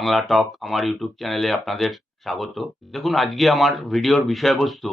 বাংলা টক আমার ইউটিউব চ্যানেলে আপনাদের স্বাগত। দেখুন, আজকে আমার ভিডিওর বিষয়বস্তু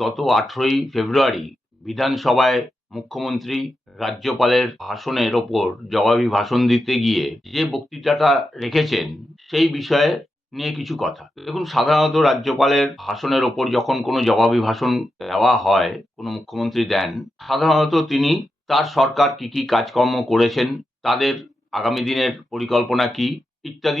গত আঠেরোই ফেব্রুয়ারি বিধানসভায় মুখ্যমন্ত্রী রাজ্যপালের ভাষণের ওপর জবাবি ভাষণ দিতে গিয়ে যে বক্তৃতাটা রেখেছেন, সেই বিষয়ে নিয়ে কিছু কথা। দেখুন, সাধারণত রাজ্যপালের ভাষণের ওপর যখন কোনো জবাবি ভাষণ দেওয়া হয়, কোনো মুখ্যমন্ত্রী দেন, সাধারণত তিনি তার সরকার কি কি কাজকর্ম করেছেন, তাদের আগামী দিনের পরিকল্পনা কি ইত্যাদি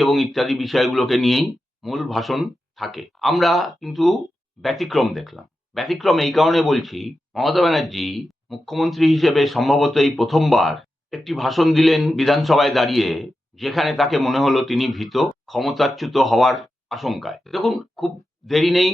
এবং ইত্যাদি বিষয়গুলোকে নিয়েই মূল ভাষণ থাকে। আমরা কিন্তু ব্যতিক্রম দেখলাম। ব্যতিক্রম এই কারণে বলছি, মমতা ব্যানার্জি মুখ্যমন্ত্রী হিসেবে সম্ভবত এই প্রথমবার একটি ভাষণ দিলেন বিধানসভায় দাঁড়িয়ে, যেখানে তাকে মনে হলো তিনি ভীত, ক্ষমতাচ্যুত হওয়ার আশঙ্কায়। দেখুন, খুব দেরি নেই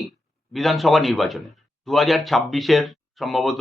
বিধানসভা নির্বাচনে। দু হাজার ছাব্বিশের সম্ভবত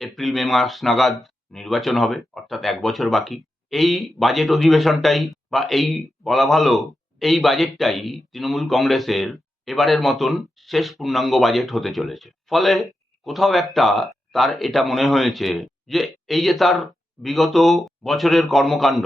এপ্রিল, মে মাস নাগাদ নির্বাচন হবে, অর্থাৎ এক বছর বাকি। এই বাজেট অধিবেশনটাই বা এই বলা ভালো, এই বাজেটটাই তৃণমূল কংগ্রেসের এবারের মতন শেষ পূর্ণাঙ্গ বাজেট হতে চলেছে। ফলে কোথাও একটা তার এটা মনে হয়েছে যে এই যে তার বিগত বছরের কর্মকাণ্ড,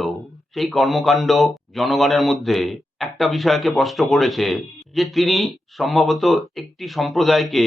সেই কর্মকাণ্ড জনগণের মধ্যে একটা বিষয়কে স্পষ্ট করেছে যে তিনি সম্ভবত একটি সম্প্রদায়কে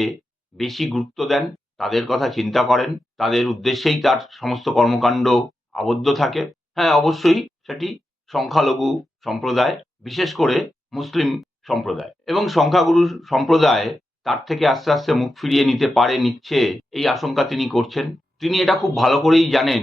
বেশি গুরুত্ব দেন, তাদের কথা চিন্তা করেন, তাদের উদ্দেশ্যেই তার সমস্ত কর্মকাণ্ড আবদ্ধ থাকে। হ্যাঁ অবশ্যই সেটি সংখ্যালঘু সম্প্রদায়, বিশেষ করে মুসলিম সম্প্রদায়। এবং সংখ্যাগুরু সম্প্রদায় তার থেকে আস্তে আস্তে মুখ ফিরিয়ে নিতে পারে, নিচ্ছে, এই আশঙ্কা তিনি করছেন। তিনি এটা খুব ভালো করেই জানেন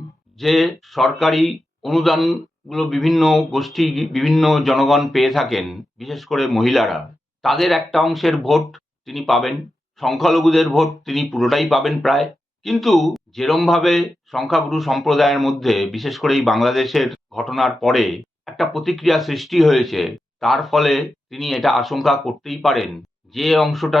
যে সরকারি অনুদানগুলো বিভিন্ন গোষ্ঠী, বিভিন্ন জনগণ পেয়ে থাকেন, বিশেষ করে মহিলারা। তাদের একটা অংশের ভোট তিনি পাবেন, সংখ্যালঘুদের ভোট তিনি পুরোটাই পাবেন প্রায়। কিন্তু যেরমভাবে সংখ্যাগুরু সম্প্রদায়ের মধ্যে, বিশেষ করে এই বাংলাদেশের ঘটনার পরে একটা প্রতিক্রিয়া সৃষ্টি হয়েছে, তার ফলে তিনি এটা আশঙ্কা করতেই পারেন যে অংশটা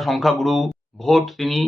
সংখ্যাগুরু ভোট তিনি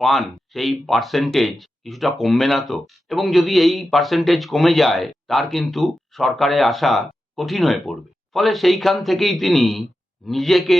পান, সেই পার্সেন্টেজ কিছুটা কমবে না তো। এবং যদি এই পার্সেন্টেজ কমে যায়, তার কিন্তু সরকারে আসা কঠিন হয়ে পড়বে। ফলে সেইখান থেকেই তিনি নিজেকে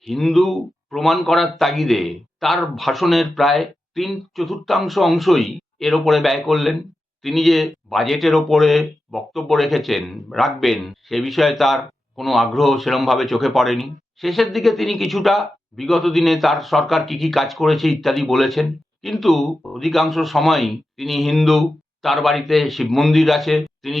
হিন্দু প্রমাণ করার তাগিদে তার ভাষণের প্রায় তিন চতুর্থাংশ অংশই এর ওপরে ব্যয় করলেন। তিনি যে বাজেটের ওপরে বক্তব্য রেখেছেন, রাখবেন, সে বিষয়ে তার কোনো আগ্রহ সেরমভাবে চোখে পড়েনি। শেষের দিকে তিনি কিছুটা বিগত দিনে তার সরকার কি কি কাজ করেছে ইত্যাদি বলেছেন। কিন্তু অধিকাংশ সময়ই তিনি হিন্দু, তার বাড়িতে শিব মন্দির আছে, তিনি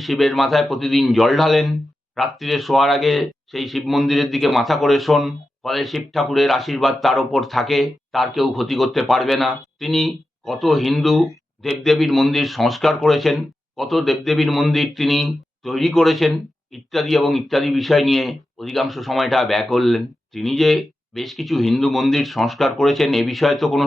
শিবের মাথায় প্রতিদিন জল ঢালেন। রাত্রিরে শোয়ার আগে সেই শিব মন্দিরের দিকে মাথা করে শোন, ফলে শিব ঠাকুরের আশীর্বাদ তার ওপর থাকে, তার কেউ ক্ষতি করতে পারবে না। তিনি কত হিন্দু দেবদেবীর মন্দির সংস্কার করেছেন, কত দেবদেবীর মন্দির তিনি তৈরি করেছেন, ইত্যাদি এবং ইত্যাদি বিষয় নিয়ে অধিকাংশ সময়টা ব্যয় করলেন। তিনি যে বেশ কিছু হিন্দু মন্দির সংস্কার করেছেন, এ বিষয়ে তো কোনো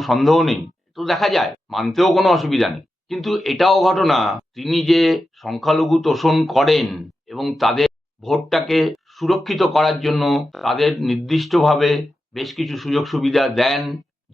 সন্দেহ নেই। তো দেখা যায়, মানতেও কোনো অসুবিধা নেই। কিন্তু এটাও ঘটনা, তিনি যে সংখ্যালঘু তোষণ করেন এবং তাদের ভোটটাকে সুরক্ষিত করার জন্য তাদের নির্দিষ্টভাবে বেশ কিছু সুযোগ সুবিধা দেন,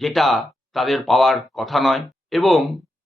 যেটা তাদের পাওয়ার কথা নয়। এবং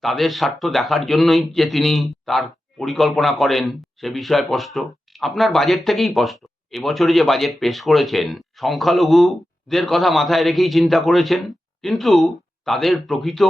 তাদের স্বার্থ দেখার জন্যই যে তিনি তার পরিকল্পনা করেন, সে বিষয়ে স্পষ্ট। আপনার বাজেট থেকেই স্পষ্ট। এবছরে যে বাজেট পেশ করেছেন, সংখ্যালঘুদের কথা মাথায় রেখেই চিন্তা করেছেন। কিন্তু তাদের প্রকৃত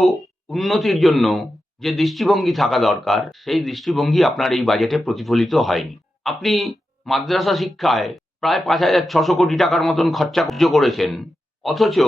উন্নতির জন্য যে দৃষ্টিভঙ্গি থাকা দরকার, সেই দৃষ্টিভঙ্গি আপনার এই বাজেটে প্রতিফলিত হয়নি। আপনি মাদ্রাসা শিক্ষায় প্রায় পাঁচ হাজার ছশো কোটি টাকার মতন খরচা করেছেন। অথচ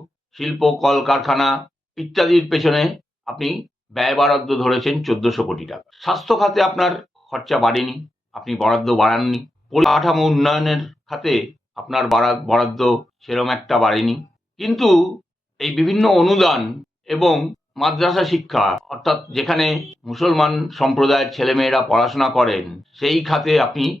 শিল্প, কলকারখানা ইত্যাদির পেছনে আপনি ব্যয় বরাদ্দ ধরেছেন চোদ্দশো কোটি টাকা। স্বাস্থ্য খাতে আপনার খরচা বাড়েনি, আপনি বরাদ্দ বাড়াননি। পরিকাঠামো উন্নয়নের খাতে আপনার বারা- বরাদ্দ সেরম একটা বাড়েনি। কিন্তু এই বিভিন্ন অনুদান এবং মাদ্রাসা শিক্ষা, অর্থাৎ যেখানে মুসলমান সম্প্রদায়ের ছেলেমেয়েরা পড়াশোনা করেন, সেই খাতে আপনি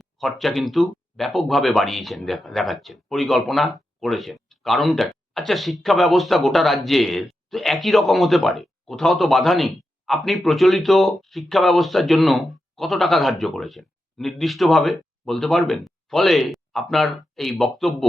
খরচা কিন্তু ব্যাপকভাবে বাড়িয়েছেন, দেখা- দেখাচ্ছেন, পরিকল্পনা করেছেন। কারণটা আচ্ছা শিক্ষা ব্যবস্থা গোটা রাজ্যের তো একই রকম হতে পারে। কোথাও তো বাধা নেই। আপনি প্রচলিত শিক্ষা ব্যবস্থার জন্য কত টাকা ধার্য করেছেন? নির্দিষ্টভাবে বলতে পারবেন? ফলে আপনার এই বক্তব্য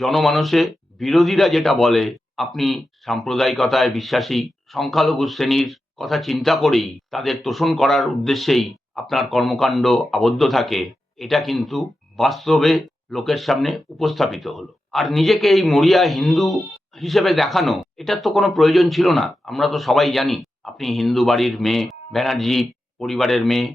জনমানসে বিরোধীরা যেটা বলে, আপনি সাম্প্রদায়িকতায় বিশ্বাসী সংখ্যালঘু শ্রেণির কথা চিন্তা করেই তাদের তোষণ করার উদ্দেশ্যেই আপনার কর্মকাণ্ড আবদ্ধ থাকে, এটা কিন্তু বাস্তবে লোকের সামনে উপস্থাপিত হলো। আর নিজেকে এই মরিয়া হিন্দু হিসেবে দেখানো এটার তো কোনো প্রয়োজন ছিল না। আমরা তো সবাই জানি, আপনি হিন্দু বাড়ির মেয়ে, ব্যানার্জি, পরিবারের মেয়ে,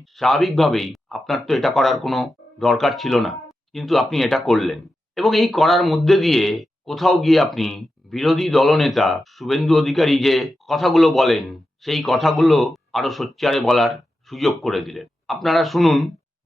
স্বাভাবিকভাবেই আপনার তো এটা করার কোনো দরকার ছিল না। কিন্তু আপনি এটা করলেন। এবং এই করার মধ্যে দিয়ে কোথাও গিয়ে আপনি বিরোধী দলনেতা শুভেন্দু অধিকারী যে কথাগুলো বলেন, সেই কথাগুলো আরও সোচ্চারে বলার সুযোগ করে দিলেন। আপনারা শুনুন,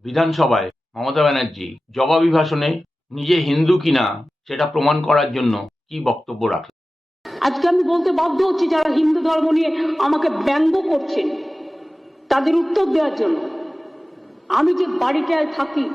বিধানসভায় মমতা ব্যানার্জি জবাবি ভাষণে নিজে হিন্দু কিনা সেটা প্রমাণ করার জন্য কি বক্তব্য রাখলেন? আজকে আমি বলতে বাধ্য হচ্ছি যারা হিন্দু ধর্ম নিয়ে আমাকে ব্যঙ্গ করছেন তাদের উত্তর দেওয়ার জন্য। আমি যে বাড়িটায় থাকি,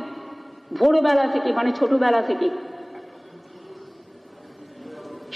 ভোরবেলা থেকে মানে ছোটবেলা থেকে,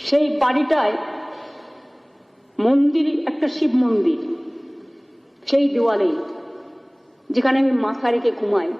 সেই বাড়িটায় মন্দির একটা শিব মন্দির, সেই দেওয়ালে যেখানে আমি মাথা রেখে ঘুমাই।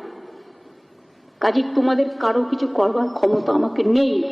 কাজে তোমাদের কারও কিছু করবার ক্ষমতা আমাকে নেই।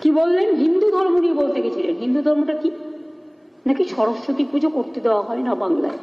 কি বললেন? হিন্দু ধর্ম নিয়ে বলতে গেছিলেন। হিন্দু ধর্মটা কি? নাকি সরস্বতী পুজো করতে দেওয়া হয় না বাংলায়?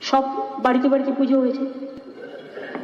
সব বাড়িতে বাড়িতে পুজো হয়েছে।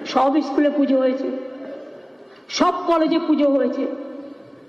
সব স্কুলে পুজো হয়েছে। সব কলেজে পুজো হয়েছে।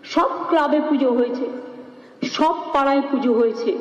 সব ক্লাবে পুজো হয়েছে। সব পাড়ায় পুজো হয়েছে।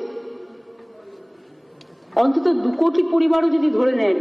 অন্তত দু কোটি পরিবারও যদি ধরে নেন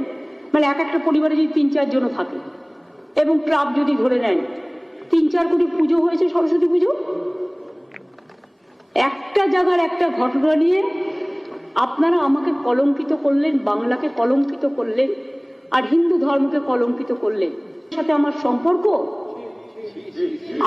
মানে এক একটা পরিবারে যদি তিন চারজনও থাকে, এবং ক্লাব যদি ধরে নেন, তিন চার কোটি পুজো হয়েছে সরস্বতী পুজো? একটা জায়গার একটা ঘটনা নিয়ে আপনারা আমাকে কলঙ্কিত করলেন, বাংলাকে কলঙ্কিত করলেন, আর হিন্দু ধর্মকে কলঙ্কিত করলেন। সাথে আমার সম্পর্ক?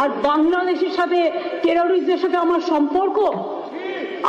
আর বাংলাদেশের সাথে টেরোরিস্টদের সাথে আমার সম্পর্ক?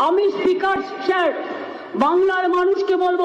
আমি স্পিকার স্যার বাংলার মানুষকে বলব,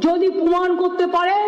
যদি প্রমাণ করতে পারেন,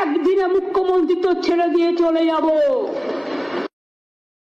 একদিনে মুখ্যমন্ত্রী তো ছেড়ে দিয়ে চলে যাব।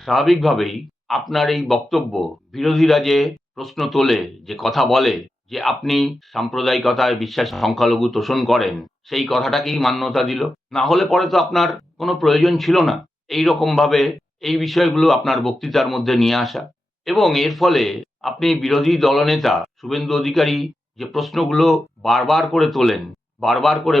স্বাভাবিকভাবেই আপনার এই বক্তব্য বিরোধীরা যে প্রশ্ন তোলে, যে কথা বলে, যে আপনি সাম্প্রদায়িকতায় বিশ্বাস সংখ্যালঘু তোষণ করেন, সেই কথাটাকেই মান্যতা দিল। না হলে পরে তো আপনার কোনো প্রয়োজন ছিল না। এই রকম ভাবে এই বিষয়গুলো আপনার বক্তৃতার মধ্যে নিয়ে আসা। এবং এর ফলে আপনি বিরোধী দলনেতা শুভেন্দু অধিকারী যে প্রশ্নগুলো বারবার করে তোলেন, বারবার করে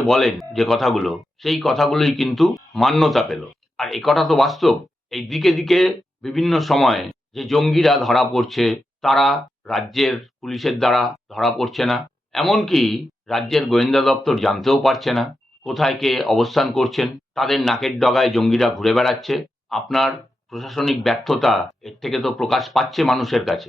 বলেন যে কথাগুলো, সেই কথাগুলোই কিন্তু মান্যতা পেল। আর এই কথা তো বাস্তব। এই দিকে দিকে বিভিন্ন সময়ে যে জঙ্গিরা ধরা পড়ছে, তারা রাজ্যের পুলিশের দ্বারা ধরা পড়ছে না। এমনকি রাজ্যের গোয়েন্দা দপ্তর জানতেও পারছে না। কোথায় কে অবস্থান করছেন, তাদের নাকের ডগায় জঙ্গিরা ঘুরে বেড়াচ্ছে, আপনার প্রশাসনিক ব্যর্থতা এর থেকে তো প্রকাশ পাচ্ছে মানুষের কাছে।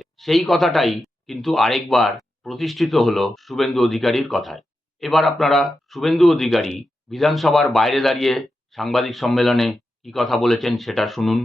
সেই কথাটাই কিন্তু আরেকবার প্রতিষ্ঠিত হলো শুভেন্দু অধিকারীর কথায়। এবার আপনারা শুভেন্দু অধিকারী বিধানসভার বাইরে দাঁড়িয়ে সাংবাদিক সম্মেলনে কি কথা বলেছেন সেটা শুনুন।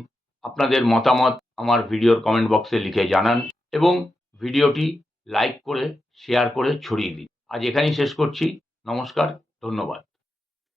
আপনাদের মতামত আমার ভিডিওর কমেন্ট বক্সে লিখে জানান এবং ভিডিওটি লাইক করে, শেয়ার করে ছড়িয়ে দিন। আজ এখানেই শেষ করছি। নমস্কার, ধন্যবাদ।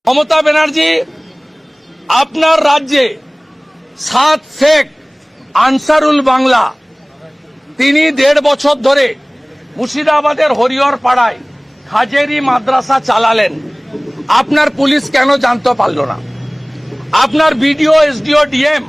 মমতা ব্যানার্জি, আপনার রাজ্যে সাত শেখ আনসারুল বাংলা, তিনি দেড় বছর ধরে মুর্শিদাবাদের হরিহর পাড়ায় হাজেরি মাদ্রাসা চালালেন। আপনার পুলিশ কেন জানতে পারল না? আপনার বিডিও, এসডিও, ডিএম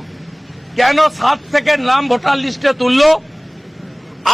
কেন সাত শেখের নাম ভোটার লিস্টে তুলল?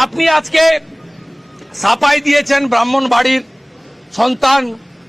আপনি আজকে সাফাই দিয়েছেন ব্রাহ্মণ বাড়ির সন্তান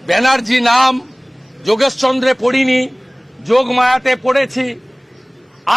ব্যানার্জি নাম। যোগেশচন্দ্রে পড়িনি, যোগমায়াতে পড়েছি।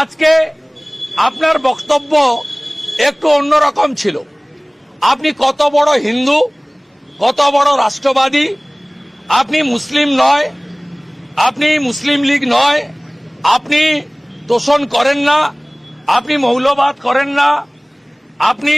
আজকে আপনার বক্তব্য একটু অন্যরকম ছিল। আপনি কত বড় হিন্দু, কত বড় রাষ্ট্রবাদী, আপনি মুসলিম নয়, আপনি মুসলিম লীগ নয়, আপনি তোষণ করেন না, আপনি মৌলবাদ করেন না, আপনি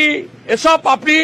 এসব আপনি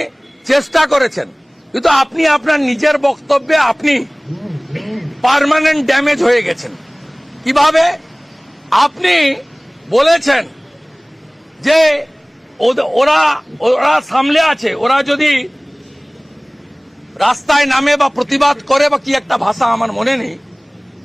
চেষ্টা করেছেন। কিন্তু আপনি আপনার নিজের বক্তব্যে আপনি পার্মানেন্ট ড্যামেজ হয়ে গেছেন। কীভাবে? আপনি বলেছেন যে ওরা ওরা সামলে আছে, ওরা যদি রাস্তায় নামে বা প্রতিবাদ করে বা কি একটা ভাষা আমার মনে নেই,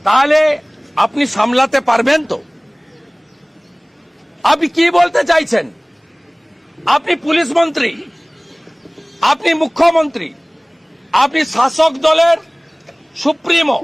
তাহলে আপনি সামলাতে পারবেন তো? আপনি কি বলতে চাইছেন? আপনি পুলিশ মন্ত্রী, আপনি মুখ্যমন্ত্রী, আপনি শাসক দলের সুপ্রিমো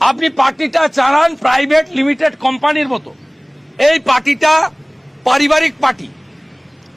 আপনি পার্টিটা চালান প্রাইভেট লিমিটেড কোম্পানির মতো। এই পার্টিটা পারিবারিক পার্টি।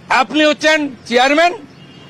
আপনি হচ্ছেন চেয়ারম্যান,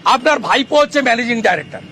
আপনার ভাইপো হচ্ছে ম্যানেজিং ডাইরেক্টর।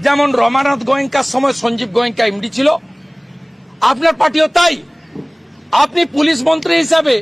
যেমন রমানাথ গোয়েঙ্কার সময় সঞ্জীব গোয়েঙ্কা এমডি ছিল। আপনার পার্টিও তাই। আপনি পুলিশ মন্ত্রী হিসাবে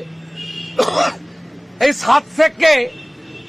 এই সাত শেখকে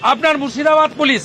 আপনার মুর্শিদাবাদ পুলিশ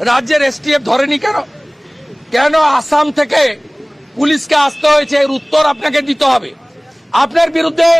রাজ্যের এসটিএফ ধরেনি কেন? কেন আসাম থেকে পুলিশকে আসতে হয়েছে, এর উত্তর আপনাকে দিতে হবে। আপনার বিরুদ্ধে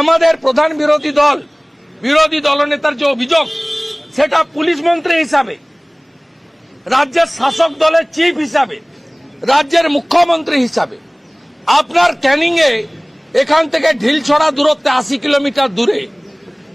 আমাদের প্রধান বিরোধী দল, বিরোধী দলনেতার যে অভিযোগ, সেটা পুলিশ মন্ত্রী হিসাবে, রাজ্যের শাসক দলের চিফ হিসাবে, রাজ্যের মুখ্যমন্ত্রী হিসাবে, আপনার ক্যানিং এ এখান থেকে ঢিলছড়া দূরত্বে আশি কিলোমিটার দূরে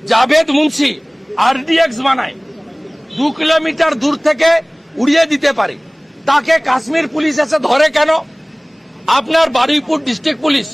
জাভেদ মুন্সি আরডিএক্স বানায়, দু কিলোমিটার দূর থেকে উড়িয়ে দিতে পারে। তাকে কাশ্মীর পুলিশ এসে ধরে কেন? আপনার বারুইপুর ডিস্ট্রিক্ট পুলিশ,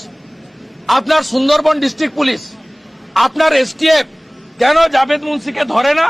আপনার সুন্দরবন ডিস্ট্রিক্ট পুলিশ, আপনার এসটিএফ কেন জাভেদ মুন্সিকে ধরে না?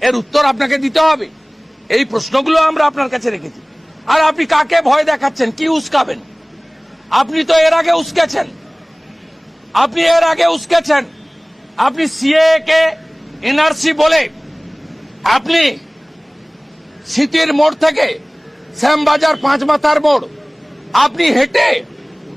এর উত্তর আপনাকে দিতে হবে। এই প্রশ্নগুলো আমরা আপনার কাছে রেখেছি। আর আপনি কাকে ভয় দেখাচ্ছেন? কি উস্কাবেন? আপনি তো এর আগে উস্কেছেন। আপনি এর আগে উস্কেছেন। আপনি সিএ কে এনআরসি বলে আপনি স্মৃতির মোড় থেকে শ্যামবাজার পাঁচ মাথার মোড় আপনি হেঁটে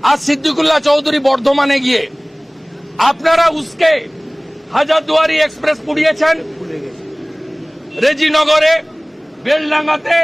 আর সিদ্দিকুল্লাহ চৌধুরী বর্ধমানে গিয়ে আপনারা উসকে হাজারদুয়ারি এক্সপ্রেস পুড়িয়েছেন। রেজিনগরে, বেলডাঙ্গাতে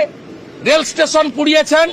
রেল স্টেশন পুড়িয়েছেন।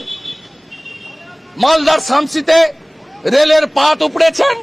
মালদার শামসিতে রেলের পাত উপড়েছেন।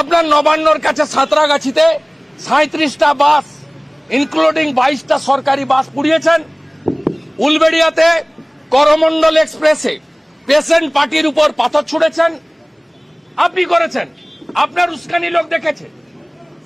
আপনার নবান্নর কাছে সাঁতরাগাছিতে সাঁত্রিশটা বাস ইনক্লুডিং বাইশটা সরকারি বাস পুড়িয়েছেন। উলবেড়িয়াতে করমন্ডল এক্সপ্রেসে পেশেন্ট পার্টির উপর পাথর ছুড়েছেন। আপনি করেছেন। আপনার উস্কানি লোক দেখেছে।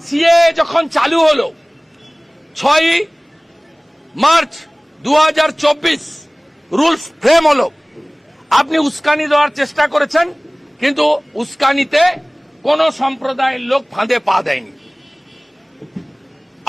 সিএ যখন চালু হলো ছয় মার্চ দু হাজার চব্বিশ রুলস ফ্রেম হলো। আপনি উস্কানি দেওয়ার চেষ্টা করেছেন, কিন্তু উস্কানিতে কোন সম্প্রদায়ের লোক ফাঁদে পা দেয়নি।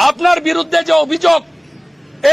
আপনার বিরুদ্ধে যে অভিযোগ,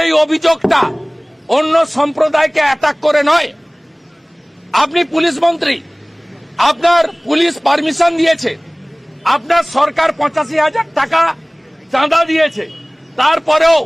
এই অভিযোগটা অন্য সম্প্রদায়কে অ্যাটাক করে নয়। আপনি পুলিশ মন্ত্রী, আপনার পুলিশ পারমিশন দিয়েছে, আপনার সরকার পঁচাশি হাজার টাকা চাঁদা দিয়েছে, তারপরেও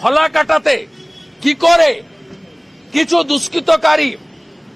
ফলা কাটাতে কি করে? কিছু দুষ্কৃতকারী,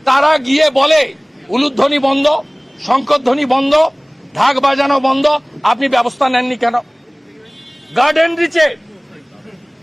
তারা গিয়ে বলে, উলুধ্বনি বন্ধ, শঙ্করধ্বনি বন্ধ, ঢাক বাজানো বন্ধ, আপনি ব্যবস্থা নেননি কেন? গার্ডেন রিচে,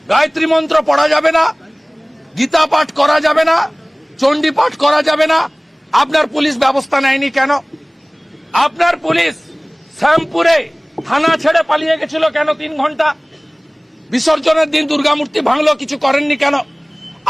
গায়ত্রী মন্ত্র পড়া যাবে না গীতা পাঠ করা যাবে না, চণ্ডী পাঠ করা যাবে না। আপনার পুলিশ ব্যবস্থা নেয়নি কেন? আপনার পুলিশ শ্যামপুরে থানা ছেড়ে পালিয়ে গেছিল কেন তিন ঘণ্টা? বিসর্জনের দিন দুর্গামূর্তি ভাঙলো, কিছু করেননি কেন?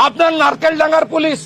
আপনার নারকেলডাঙ্গার পুলিশ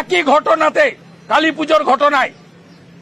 একই ঘটনাতে কালী পুজোর ঘটনায়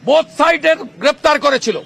বোথ সাইডের গ্রেপ্তার করেছিল।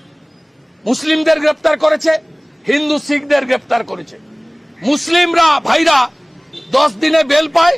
মুসলিমদের গ্রেপ্তার করেছে, হিন্দু শিখদের গ্রেপ্তার করেছে। মুসলিমরা ভাইরা দশ দিনে বেল পায়,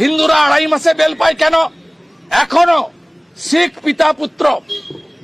হিন্দুরা আড়াই মাসে বেল পায় কেন? এখনও শিখ পিতা পুত্র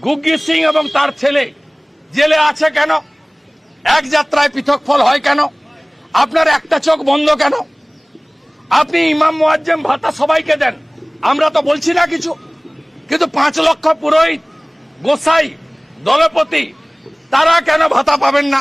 গুগ্গি সিং এবং তার ছেলে জেলে আছে কেন? এক যাত্রায় পৃথক ফল হয় কেন? আপনার একটা চোখ বন্ধ কেন? আপনি ইমাম, মোয়াজ্জেম, ভাতা সবাইকে দেন, আমরা তো বলছি না কিছু। কিন্তু পাঁচ লক্ষ পুরোহিত, গোসাই, দলপতি, তারা কেন ভাতা পাবেন না?